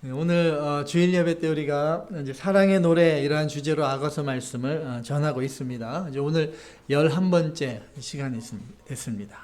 네, 오늘 어, 주일 예배 때 우리가 이제 사랑의 노래 이러한 주제로 아가서 말씀을 어, 전하고 있습니다. 이제 오늘 11번째 시간이 됐습니다.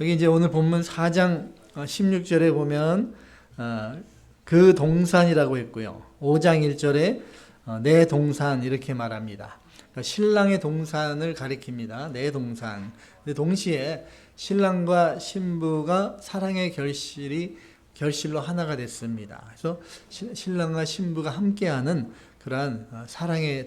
여기 이제 오늘 본문 4장 어, 16절에 보면 어, 그 동산이라고 했고요. 5장 1절에 어, 내 동산 이렇게 말합니다. 그러니까 신랑의 동산을 가리킵니다. 내 동산. 근데 동시에 신랑과 신부가 사랑의 결실이 결실로 하나가 됐습니다. 그래서 시- 신랑과 신부가 함께하는 그러한 어, 사랑의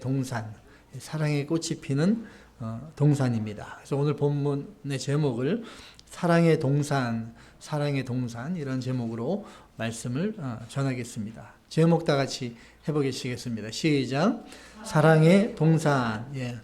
동산, 사랑의 꽃이 피는 어, 동산입니다. 그래서 오늘 본문의 제목을 사랑의 동산, 사랑의 동산 이런 제목으로 말씀을 어, 전하겠습니다. 제목 다 같이 해보겠습니다. 시작. 사랑의 동산. 예.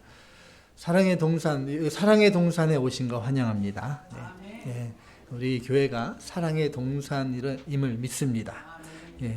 사랑의 동산, 이 사랑의 동산에 오신 거 환영합니다. 네. 예. 우리 교회가 사랑의 동산임을 믿습니다. 예.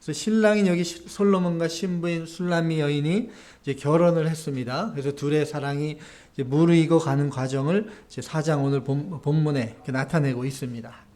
그래서 신랑인 여기 시- 솔로몬과 신부인 술라미 여인이 이제 결혼을 했습니다. 그래서 둘의 사랑이 무르익어 가는 과정을 사장 오늘 본, 본문에 나타내고 있습니다.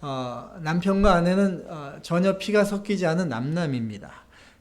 어, 남편과 아내는 어, 전혀 피가 섞이지 않은 남남입니다.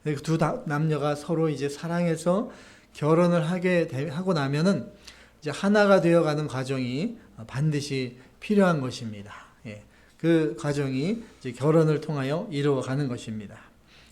그두 다- 남녀가 서로 이제 사랑해서 결혼을 하게 되, 하고 나면은 이제 하나가 되어가는 과정이 어, 반드시 필요한 것입니다. 예. 그 과정이 이제 결혼을 통하여 이루어가는 것입니다.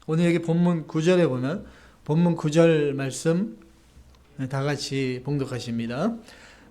오늘 여기 본문 9절에 보면 본문 9절 말씀 네, 다 같이 봉독하십니다.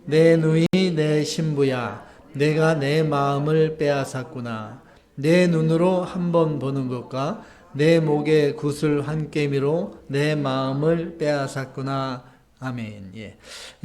내 누이 내 신부야 내가 내 마음을 빼앗았구나 내 눈으로 한 번 보는 것과 내 목에 구슬 한 깨미로 내 마음을 빼앗았구나 아멘. 예.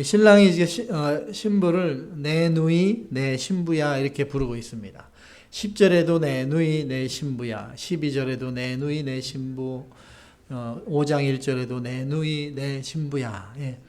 신랑이 이제 시- 어, 신부를 내 누이 내 신부야 이렇게 부르고 있습니다. 10절에도 내 누이 내 신부야. 12절에도 내 누이 내 신부. 어, 5장 1절에도 내 누이 내 신부야. 예.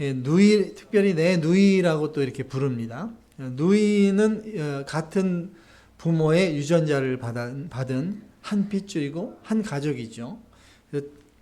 예, 누이 특별히 내 누이라고 또 이렇게 부릅니다. 어, 누이는 어, 같은 부모의 유전자를 받은, 한 핏줄이고 한 가족이죠.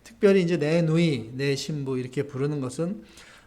특별히 이제 내 누이, 내 신부 이렇게 부르는 것은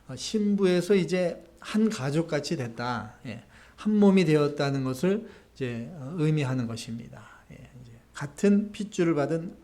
어, 신부에서 이제 한 가족 같이 됐다, 예, 한 몸이 되었다는 것을 이제 어, 의미하는 것입니다. 예, 같은 핏줄을 받은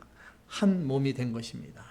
한 몸이 된 것입니다.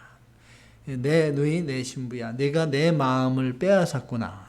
예, 내 누이, 내 신부야. 내가 내 마음을 빼앗았구나.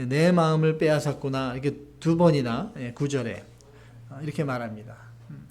예, 내 마음을 빼앗았구나. 이렇게 두 번이나 예, 구절에 어, 이렇게 말합니다. 음,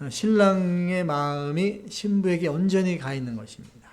어, 신랑의 마음이 신부에게 온전히 가 있는 것입니다.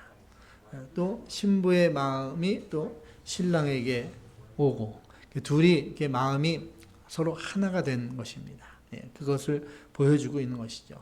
어, 또 신부의 마음이 또 신랑에게 오고 그 둘이 이렇게 마음이 서로 하나가 된 것입니다. 예, 그것을 보여주고 있는 것이죠.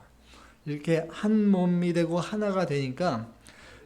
이렇게 한 몸이 되고 하나가 되니까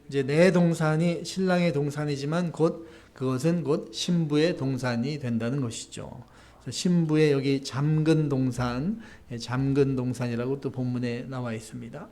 이제 내 동산이 신랑의 동산이지만 곧 그것은 곧 신부의 동산이 된다는 것이죠. 신부의 여기 잠근 동산, 예, 잠근 동산이라고 또 본문에 나와 있습니다.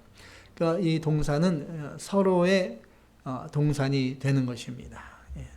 그러니까 이 동산은 어, 서로의 어, 동산이 되는 것입니다. 예.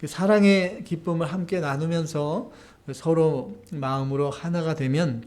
그 사랑의 기쁨을 함께 나누면서 서로 마음으로 하나가 되면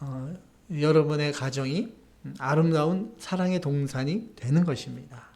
어, 여러분의 가정이 아름다운 사랑의 동산이 되는 것입니다.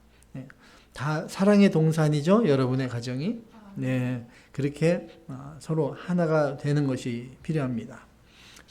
네. 다 사랑의 동산이죠, 여러분의 가정이. 네, 그렇게 어, 서로 하나가 되는 것이 필요합니다.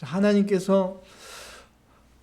하나님께서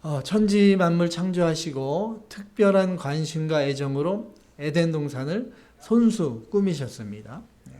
어, 천지 만물 창조하시고 특별한 관심과 애정으로 에덴 동산을 손수 꾸미셨습니다. 네.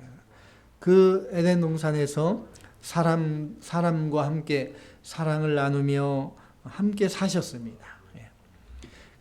그 에덴 동산에서 사람 사람과 함께 사랑을 나누며 함께 사셨습니다. 예.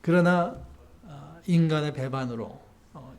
그러나 어, 인간의 배반으로 어,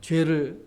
죄를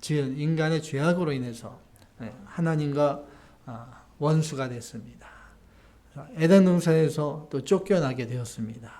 지은 인간의 죄악으로 인해서 예, 하나님과 아, 원수가 됐습니다. 에덴 동산에서 또 쫓겨나게 되었습니다.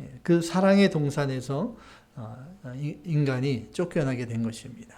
예, 그 사랑의 동산에서 어, 이- 인간이 쫓겨나게 된 것입니다.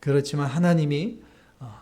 그렇지만 하나님이 어,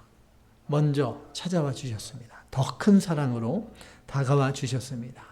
먼저 찾아와 주셨습니다. 더 큰 사랑으로 다가와 주셨습니다.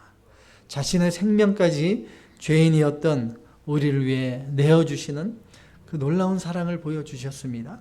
자신의 생명까지 죄인이었던 우리를 위해 내어주시는 그 놀라운 사랑을 보여주셨습니다.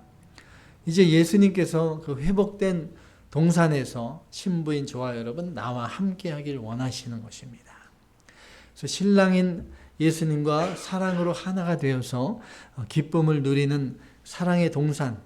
이제 예수님께서 그 회복된 동산에서 신부인 저와 여러분 나와 함께 하길 원하시는 것입니다. 그래서 신랑인 예수님과 사랑으로 하나가 되어서 어, 기쁨을 누리는 사랑의 동산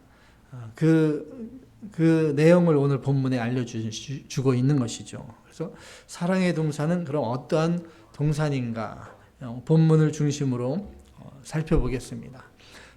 어, 그, 그 내용을 오늘 본문에 알려주고 있는 것이죠. 그래서 사랑의 동사는 그럼 어떠한 동산인가 어, 본문을 중심으로 어, 살펴보겠습니다.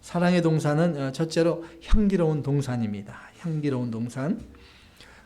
사랑의 동사는 어, 첫째로 향기로운 동산입니다. 향기로운 동산.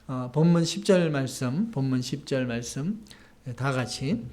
어, 본문 10절 말씀, 본문 10절 말씀 네, 다 같이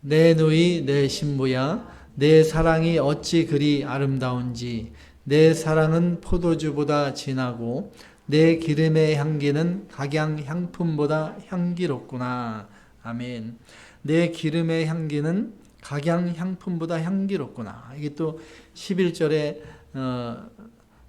내 누이 내 신부야 내 사랑이 어찌 그리 아름다운지 내 사랑은 포도주보다 진하고 내 기름의 향기는 각양 향품보다 향기롭구나. 아멘. 내 기름의 향기는 각양 향품보다 향기롭구나. 이게 또 11절에 어,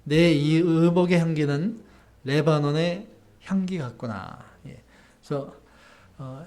내이 의복의 향기는 레바논의 향기 같구나. 예. 그래서 어,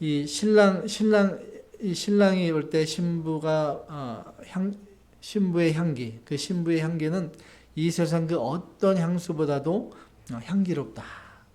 이 신랑 신랑 이 신랑이 올 때 신부가 어, 향 신부의 향기 그 신부의 향기는 이 세상 그 어떤 향수보다도 어, 향기롭다.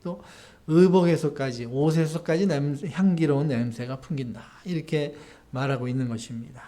또 의복에서까지 옷에서까지 냄새, 향기로운 냄새가 풍긴다. 이렇게 말하고 있는 것입니다.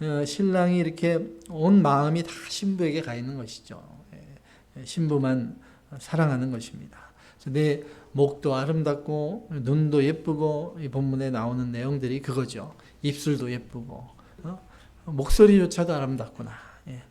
어, 신랑이 이렇게 온 마음이 다 신부에게 가 있는 것이죠. 예, 신부만 사랑하는 것입니다. 내 목도 아름답고 눈도 예쁘고 이 본문에 나오는 내용들이 그거죠. 입술도 예쁘고 어? 목소리조차도 아름답구나. 예.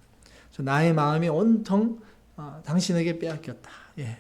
나의 마음이 온통 어, 당신에게 빼앗겼다. 예.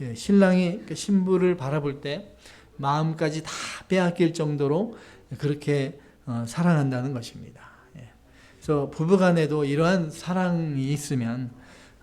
예, 신랑이 그 신부를 바라볼 때 마음까지 다 빼앗길 정도로 그렇게 어, 사랑한다는 것입니다. 예. 그래서 부부간에도 이러한 사랑이 있으면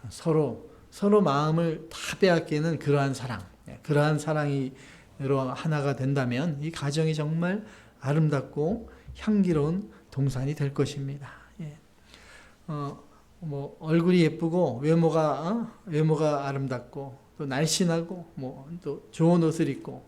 서로 서로 마음을 다 빼앗기는 그러한 사랑, 예, 그러한 사랑이로 하나가 된다면 이 가정이 정말 아름답고 향기로운 동산이 될 것입니다. 예. 어, 뭐 얼굴이 예쁘고 외모가 어? 외모가 아름답고 또 날씬하고 뭐 또 좋은 옷을 입고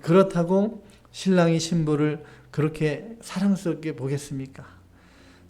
그렇다고 신랑이 신부를 그렇게 사랑스럽게 보겠습니까?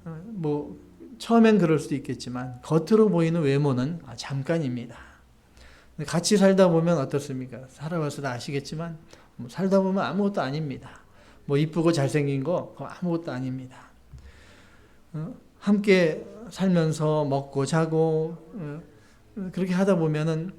어, 뭐 처음엔 그럴 수도 있겠지만 겉으로 보이는 외모는 잠깐입니다. 같이 살다 보면 어떻습니까? 살아봐서 다 아시겠지만 뭐 살다 보면 아무것도 아닙니다. 뭐 이쁘고 잘생긴 거 아무것도 아닙니다. 어? 함께 살면서 먹고 자고 어, 그렇게 하다 보면은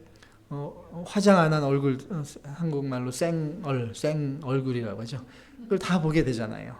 어, 화장 안 한 얼굴 어, 한국말로 생얼 생 얼굴이라고 하죠. 그걸 다 보게 되잖아요.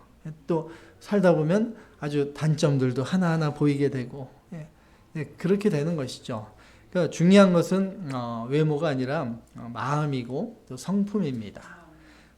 또 살다 보면 아주 단점들도 하나하나 보이게 되고 예, 예, 그렇게 되는 것이죠. 그러니까 중요한 것은 어, 외모가 아니라 어, 마음이고 또 성품입니다.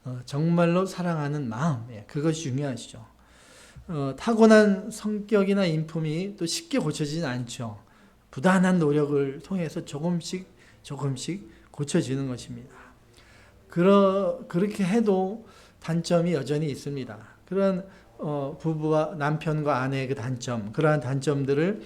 어, 정말로 사랑하는 마음 예, 그것이 중요하시죠. 어, 타고난 성격이나 인품이 또 쉽게 고쳐지진 않죠. 부단한 노력을 통해서 조금씩 조금씩 고쳐지는 것입니다. 그러, 그렇게 해도 단점이 여전히 있습니다. 그런 어, 부부와 남편과 아내의 그 단점, 그러한 단점들을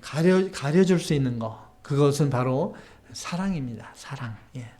가려, 가려줄 수 있는 것, 그것은 바로 사랑입니다. 사랑. 예.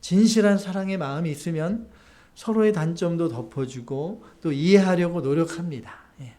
진실한 사랑의 마음이 있으면 서로의 단점도 덮어주고 또 이해하려고 노력합니다. 예.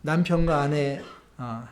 남편과 아내, 어,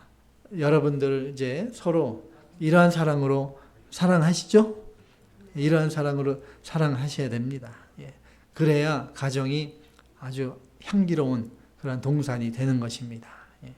여러분들 이제 서로 이러한 사랑으로 사랑하시죠? 이러한 사랑으로 사랑하셔야 됩니다. 예. 그래야 가정이 아주 향기로운 그런 동산이 되는 것입니다. 예.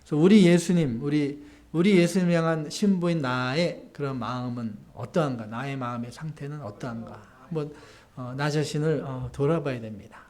그래서 우리 예수님, 우리 우리 예수님 향한 신부인 나의 그런 마음은 어떠한가? 나의 마음의 상태는 어떠한가? 한번 어, 나 자신을 어, 돌아봐야 됩니다.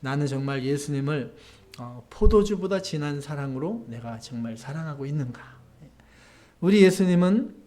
나는 정말 예수님을 어, 포도주보다 진한 사랑으로 내가 정말 사랑하고 있는가? 예. 우리 예수님은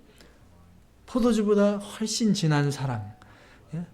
포도주보다 훨씬 진한 사랑, 예?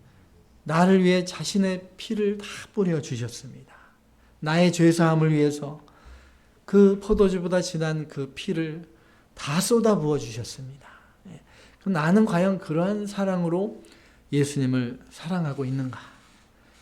나를 위해 자신의 피를 다 뿌려 주셨습니다. 나의 죄 사함을 위해서 그 포도주보다 진한 그 피를 다 쏟아 부어 주셨습니다. 예. 나는 과연 그러한 사랑으로 예수님을 사랑하고 있는가?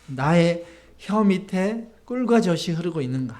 나의 혀 밑에 꿀과 젖이 흐르고 있는가?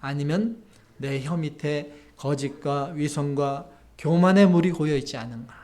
아니면 내 혀 밑에 거짓과 위선과 교만의 물이 고여 있지 않은가?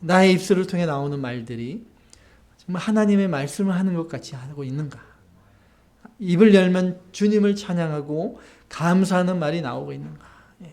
나의 입술을 통해 나오는 말들이 정말 하나님의 말씀을 하는 것 같이 하고 있는가? 입을 열면 주님을 찬양하고 감사하는 말이 나오고 있는가? 예.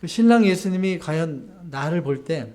그 신랑 예수님이 과연 나를 볼 때,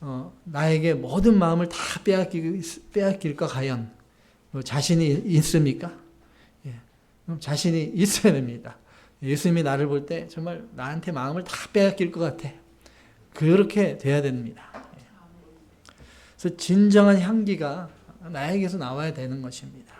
어, 나에게 모든 마음을 다 빼앗기, 빼앗길까, 과연? 뭐 자신이 있습니까? 예. 자신이 있어야 됩니다. 예수님이 나를 볼 때 정말 나한테 마음을 다 빼앗길 것 같아. 그렇게 돼야 됩니다. 그래서 진정한 향기가 나에게서 나와야 되는 것입니다.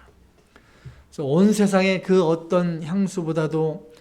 그래서 온 세상의 그 어떤 향수보다도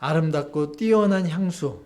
아름답고 뛰어난 향수,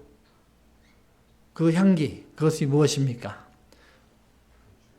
그 향기, 그것이 무엇입니까?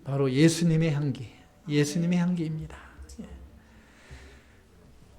바로 예수님의 향기, 예수님의 향기입니다. 예.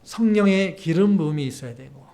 성령의 기름 부음이 있어야 되고,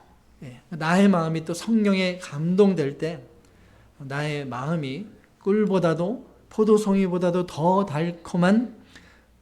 예. 나의 마음이 또 성령에 감동될 때, 나의 마음이 꿀보다도 포도송이보다도 더 달콤한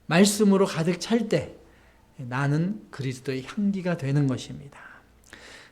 말씀으로 가득 찰 때, 나는 그리스도의 향기가 되는 것입니다.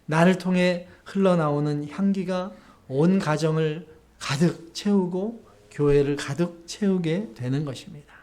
나를 통해 흘러나오는 향기가 온 가정을 가득 채우고 교회를 가득 채우게 되는 것입니다.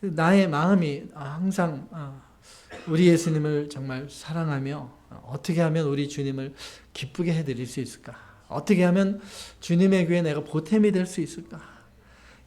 나의 마음이 항상 아, 우리 예수님을 정말 사랑하며 어떻게 하면 우리 주님을 기쁘게 해드릴 수 있을까? 어떻게 하면 주님의 교회 내가 보탬이 될 수 있을까?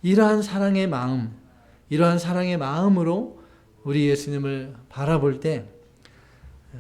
이러한 사랑의 마음, 이러한 사랑의 마음으로 우리 예수님을 바라볼 때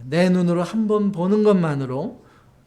내 눈으로 한 번 보는 것만으로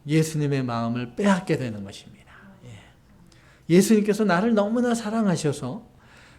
예수님의 마음을 빼앗게 되는 것입니다. 예. 예수님께서 나를 너무나 사랑하셔서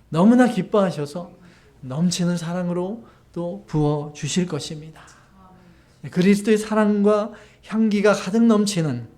너무나 기뻐하셔서 넘치는 사랑으로 또 부어 주실 것입니다. 그리스도의 사랑과 향기가 가득 넘치는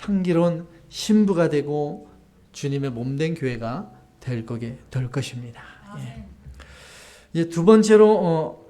향기로운 신부가 되고 주님의 몸된 교회가 될 거게 될 것입니다. 예. 이제 두 번째로 어,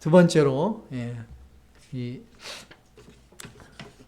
두 번째로 예, 이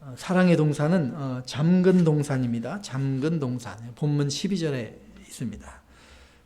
어, 사랑의 동사는 어, 잠근 동산입니다. 잠근 동산. 본문 12절에 있습니다.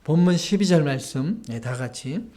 본문 12절 말씀 예, 다 같이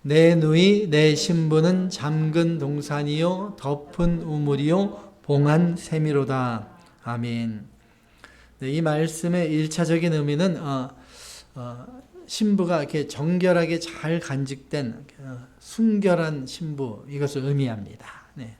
내 누이 내 신부는 잠근 동산이요 덮은 우물이요 봉한 샘이로다. 아멘. 네, 이 말씀의 1차적인 의미는 어, 어, 신부가 이렇게 정결하게 잘 간직된 어, 순결한 신부 이것을 의미합니다. 네.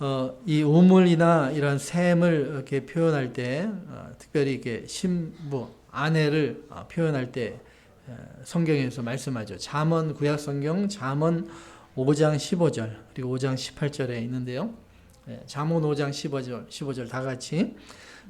어, 이 우물이나 이런 샘을 이렇게 표현할 때 어, 특별히 이렇게 신부 아내를 어, 표현할 때 어, 성경에서 말씀하죠. 잠언 구약 성경 잠언 5장 15절 그리고 5장 18절에 있는데요. 예, 잠언 5장 15절 15절 다 같이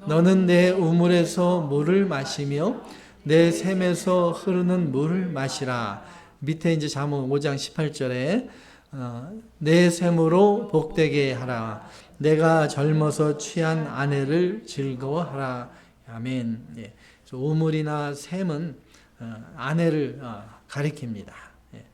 너는 내 우물에서 물을 마시며 내 샘에서 흐르는 물을 마시라. 밑에 이제 잠언 5장 18절에 어, 내 샘으로 복되게 하라. 내가 젊어서 취한 아내를 즐거워하라. 아멘. 예. 우물이나 샘은 어, 아내를 어, 가리킵니다. 예.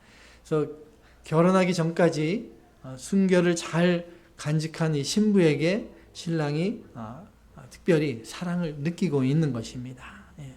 그래서 결혼하기 전까지 어, 순결을 잘 간직한 이 신부에게 신랑이 어, 특별히 사랑을 느끼고 있는 것입니다. 예.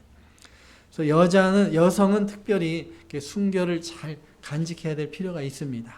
그래서 여자는 여성은 특별히 순결을 잘 간직해야 될 필요가 있습니다.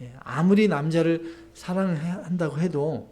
예. 아무리 남자를 사랑한다고 해도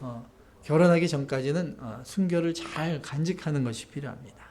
어, 결혼하기 전까지는 어, 순결을 잘 간직하는 것이 필요합니다.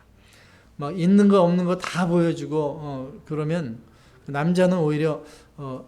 막 있는 거 없는 거 다 보여주고 어, 그러면 남자는 오히려 어,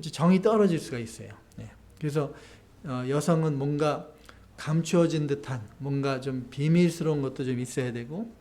정이 떨어질 수가 있어요. 네. 그래서 어, 여성은 뭔가 감추어진 듯한 뭔가 좀 비밀스러운 것도 좀 있어야 되고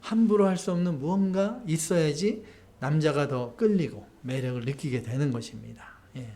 함부로 할 수 없는 무언가 있어야지 남자가 더 끌리고 매력을 느끼게 되는 것입니다. 예.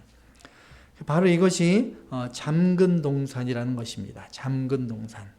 바로 이것이 어, 잠근 동산이라는 것입니다. 잠근 동산.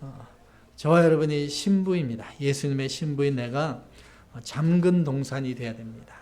어, 저와 여러분이 신부입니다. 예수님의 신부인 내가 어, 잠근 동산이 되어야 됩니다.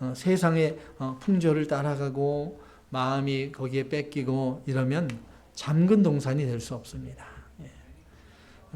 어, 세상의 어, 풍조를 따라가고 마음이 거기에 뺏기고 이러면 잠근 동산이 될 수 없습니다. 예.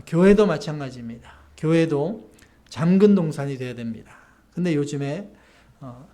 교회도 마찬가지입니다. 교회도 잠근 동산이 되어야 됩니다. 근데 요즘에 어,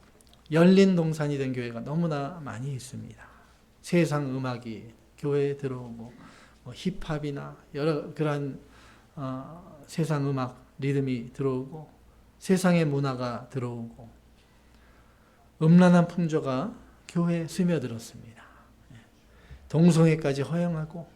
열린 동산이 된 교회가 너무나 많이 있습니다. 세상 음악이 교회에 들어오고 뭐 힙합이나 여러 그러한 어, 세상 음악 리듬이 들어오고 세상의 문화가 들어오고 음란한 풍조가 교회에 스며들었습니다. 동성애까지 허용하고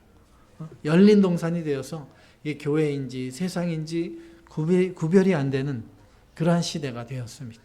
어, 열린 동산이 되어서 이게 교회인지 세상인지 구별, 구별 이 안 되는 그러한 시대가 되었습니다.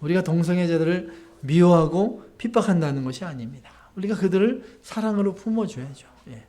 우리가 동성애자들을 미워하고 핍박한다는 것이 아닙니다. 우리가 그들을 사랑으로 품어줘야죠. 예.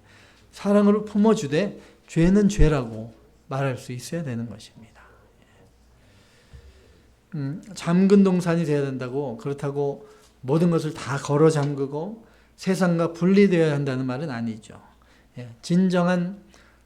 사랑으로 품어주되 죄는 죄라고 말할 수 있어야 되는 것입니다. 예. 음, 잠근 동산이 되어야 된다고 그렇다고 모든 것을 다 걸어 잠그고 세상과 분리되어야 한다는 말은 아니죠. 예. 진정한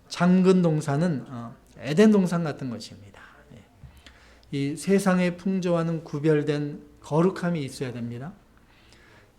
잠근 동산은 어, 에덴 동산 같은 것입니다. 예. 이 세상의 풍조와는 구별된 거룩함이 있어야 됩니다.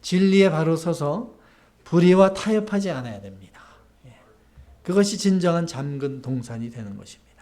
진리에 바로 서서 불의와 타협하지 않아야 됩니다. 예. 그것이 진정한 잠근 동산이 되는 것입니다.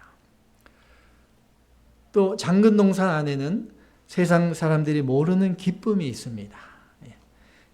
또 잠근 동산 안에는 세상 사람들이 모르는 기쁨이 있습니다. 예.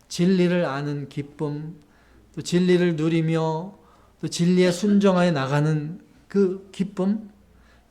진리를 아는 기쁨, 또 진리를 누리며 또 진리에 순종하여 나가는 그 기쁨,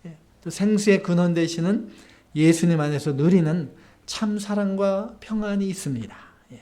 예. 또 생수의 근원 되시는 예수님 안에서 누리는 참 사랑과 평안이 있습니다. 예.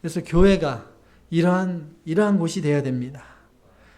그래서 교회가 이러한 이러한 곳이 되어야 됩니다.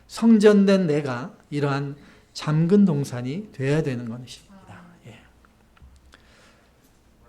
성전된 내가 이러한 잠근 동산이 되어야 되는 것입니다.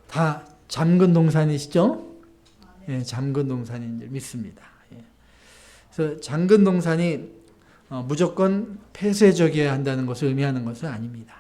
예. 다 잠근 동산이시죠? 예, 잠근 동산인 줄 믿습니다. 예. 그래서 잠근 동산이 어, 무조건 폐쇄적이어야 한다는 것을 의미하는 것은 아닙니다.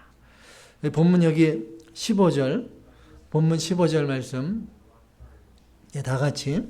예, 본문 여기 15절, 본문 15절 말씀, 예, 다 같이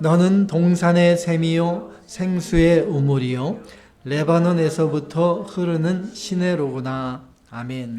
너는 동산의 샘이요 생수의 우물이요 레바논에서부터 흐르는 시내로구나. 아멘.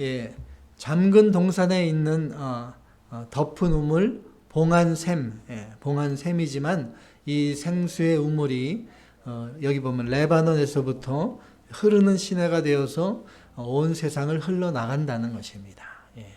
예, 잠근 동산에 있는 어, 어, 덮은 우물 봉안샘, 예, 봉안샘이지만 이 생수의 우물이 어, 여기 보면 레바논에서부터 흐르는 시내가 되어서 온 세상을 흘러나간다는 것입니다. 예.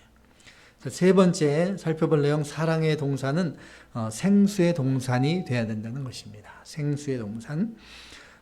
세 번째 살펴볼 내용 사랑의 동산은 어, 생수의 동산이 돼야 된다는 것입니다. 생수의 동산.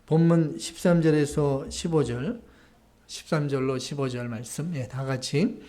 본문 13절에서 15절, 13절로 15절 말씀, 예, 다 같이.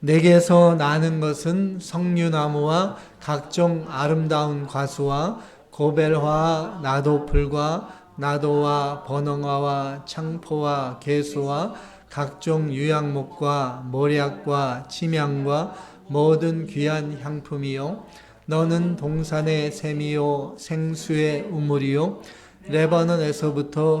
내게서 나는 것은 석류나무와 각종 아름다운 과수와 고벨화, 나도풀과 나도와 번영화와 창포와 개수와 각종 유향목과 모략과 침향과 모든 귀한 향품이요. 너는 동산의 샘이요 생수의 우물이요. 레바논에서부터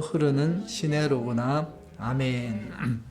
흐르는 시내로구나. 아멘.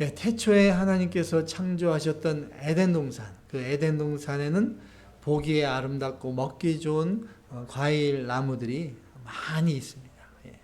예, 태초에 하나님께서 창조하셨던 에덴 동산, 그 에덴 동산에는 보기에 아름답고 먹기 좋은 어, 과일 나무들이 많이 있습니다. 예.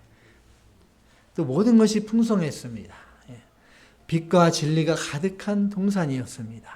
또 모든 것이 풍성했습니다. 예. 빛과 진리가 가득한 동산이었습니다.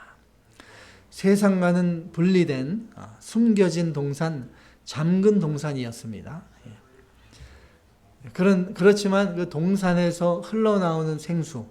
세상과는 분리된 어, 숨겨진 동산, 잠근 동산이었습니다. 예. 그런 그렇지만 그 동산에서 흘러나오는 생수,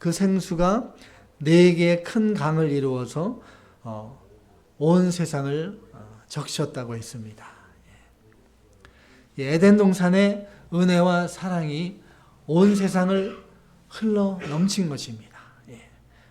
그 생수가 네 개의 큰 강을 이루어서 어, 온 세상을 어, 적셨다고 했습니다. 예. 에덴 동산의 은혜와 사랑이 온 세상을 흘러 넘친 것입니다. 예.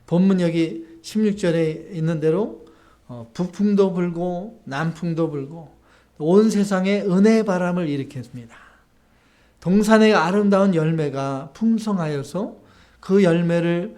본문 여기 16절에 있는 대로 어, 북풍도 불고 남풍도 불고 온 세상에 은혜 바람을 일으켰습니다. 동산의 아름다운 열매가 풍성하여서 그 열매를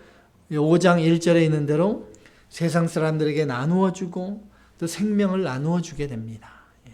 5장 1절에 있는 대로 세상 사람들에게 나누어 주고 또 생명을 나누어 주게 됩니다. 예.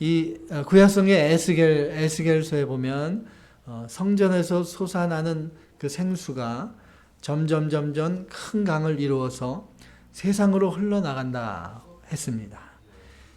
이 어, 구약성의 에스겔 에스겔서에 보면 어, 성전에서 솟아나는 그 생수가 점점 점점 큰 강을 이루어서 세상으로 흘러나간다 했습니다.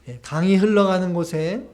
예, 강이 흘러가는 곳에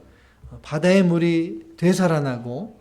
바다의 물이 되살아나고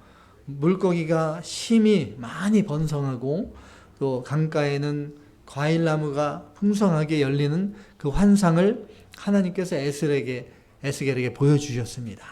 물고기가 심히 많이 번성하고 또 강가에는 과일나무가 풍성하게 열리는 그 환상을 하나님께서 에스겔에게 에스겔에게 보여주셨습니다.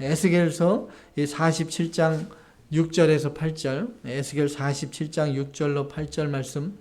에스겔서 47장 6절에서 8절, 에스겔 47장 6절로 8절 말씀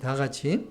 다 같이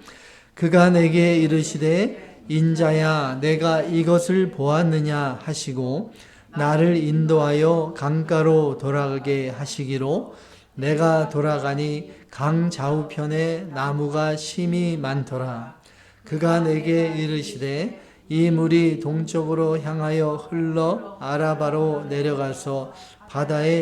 그가 내게 이르시되 인자야 내가 이것을 보았느냐 하시고 나를 인도하여 강가로 돌아가게 하시기로 내가 돌아가니 강 좌우편에 나무가 심이 많더라. 그가 내게 이르시되 이 물이 동쪽으로 향하여 흘러 아라바로 내려가서 바다에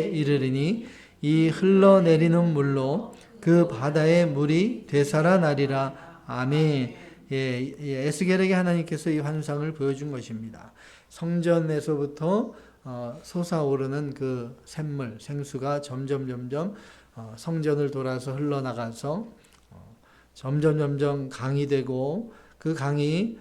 이르리니 이 흘러내리는 물로 그 바다의 물이 되살아나리라. 아멘. 예, 예, 에스겔에게 하나님께서 이 환상을 보여준 것입니다. 성전에서부터 어, 솟아오르는 그 샘물, 생수가 점점 점점 어, 성전을 돌아서 흘러나가서 어, 점점 점점 강이 되고 그 강이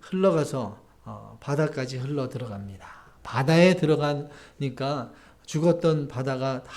흘러가서 어, 바다까지 흘러 들어갑니다. 바다에 들어가니까 죽었던 바다가 다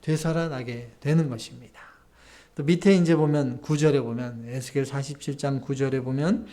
되살아나게 되는 것입니다. 또 밑에 이제 보면 9절에 보면 에스겔 47장 9절에 보면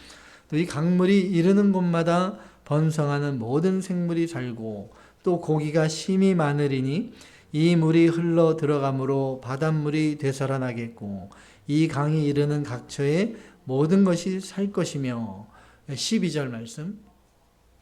또 이 강물이 이르는 곳마다 번성하는 모든 생물이 살고 또 고기가 심히 많으리니 이 물이 흘러 들어가므로 바닷물이 되살아나겠고 이 강이 이르는 각처에 모든 것이 살 것이며. 12절 말씀.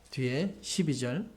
뒤에 12절.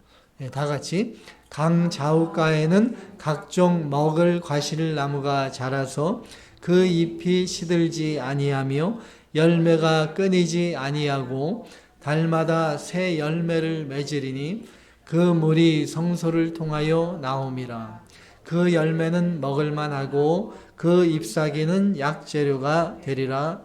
예, 다 같이 강 좌우가에는 각종 먹을 과실 나무가 자라서 그 잎이 시들지 아니하며 열매가 끊이지 아니하고 달마다 새 열매를 맺으리니 그 물이 성소를 통하여 나옴이라 그 열매는 먹을 만하고 그 잎사귀는 약재료가 되리라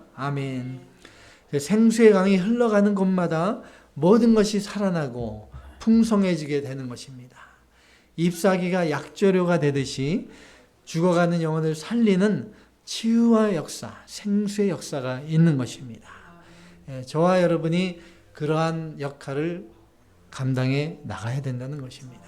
아멘 생수의 강이 흘러가는 곳마다 모든 것이 살아나고 풍성해지게 되는 것입니다. 잎사귀가 약재료가 되듯이 죽어가는 영혼을 살리는 치유와 역사, 생수의 역사가 있는 것입니다. 예, 저와 여러분이 그러한 역할을 감당해 나가야 된다는 것입니다.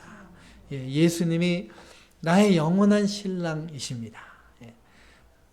예, 예수님이 나의 영원한 신랑이십니다. 예,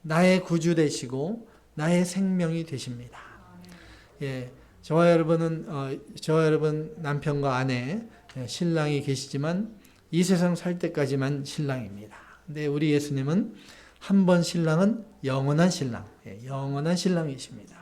나의 구주 되시고 나의 생명이 되십니다. 예, 저와 여러분은 어, 저와 여러분 남편과 아내 예, 신랑이 계시지만 이 세상 살 때까지만 신랑입니다. 근데 우리 예수님은 한 번 신랑은 영원한 신랑, 예, 영원한 신랑이십니다.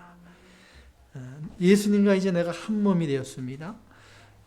어, 예수님과 이제 내가 한 몸이 되었습니다.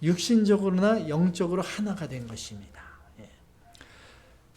육신적으로나 영적으로 하나가 된 것입니다. 예.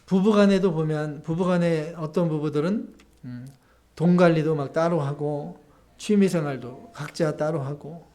부부간에도 보면 부부간에 어떤 부부들은 음, 돈 관리도 막 따로 하고 취미 생활도 각자 따로 하고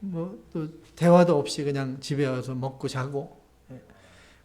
뭐 또 대화도 없이 그냥 집에 와서 먹고 자고 예.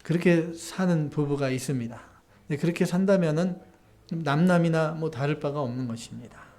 그렇게 사는 부부가 있습니다. 그렇게 산다면은 남남이나 뭐 다를 바가 없는 것입니다.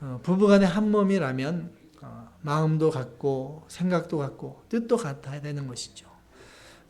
어, 부부간의 한 몸이라면 어, 마음도 같고 생각도 같고 뜻도 같아야 되는 것이죠.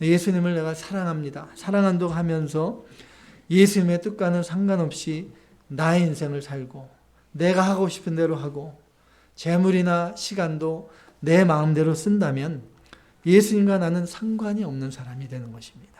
예수님을 내가 사랑합니다. 사랑한다고 하면서 예수님의 뜻과는 상관없이 나의 인생을 살고 내가 하고 싶은 대로 하고 재물이나 시간도 내 마음대로 쓴다면 예수님과 나는 상관이 없는 사람이 되는 것입니다.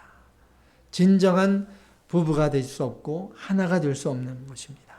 진정한 부부가 될 수 없고 하나가 될 수 없는 것입니다.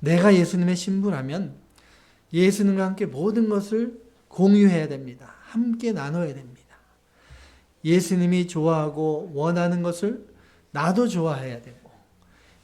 내가 예수님의 신부라면 예수님과 함께 모든 것을 공유해야 됩니다. 함께 나눠야 됩니다. 예수님이 좋아하고 원하는 것을 나도 좋아해야 되고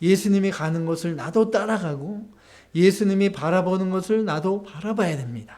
예수님이 가는 곳을 나도 따라가고 예수님이 바라보는 것을 나도 바라봐야 됩니다.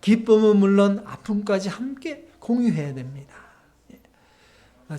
기쁨은 물론 아픔까지 함께 공유해야 됩니다.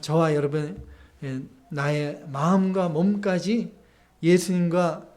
저와 여러분 나의 마음과 몸까지 예수님과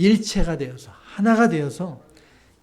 일체가 되어서 하나가 되어서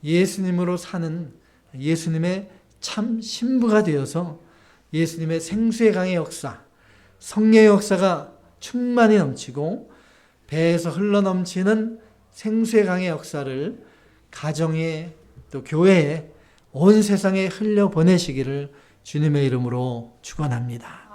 예수님으로 사는 예수님의 참 신부가 되어서 예수님의 생수의 강의 역사, 성령의 역사가 충만히 넘치고 배에서 흘러 넘치는 생수의 강의 역사를 가정에 또 교회에 온 세상에 흘려 보내시기를 주님의 이름으로 축원합니다.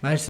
말씀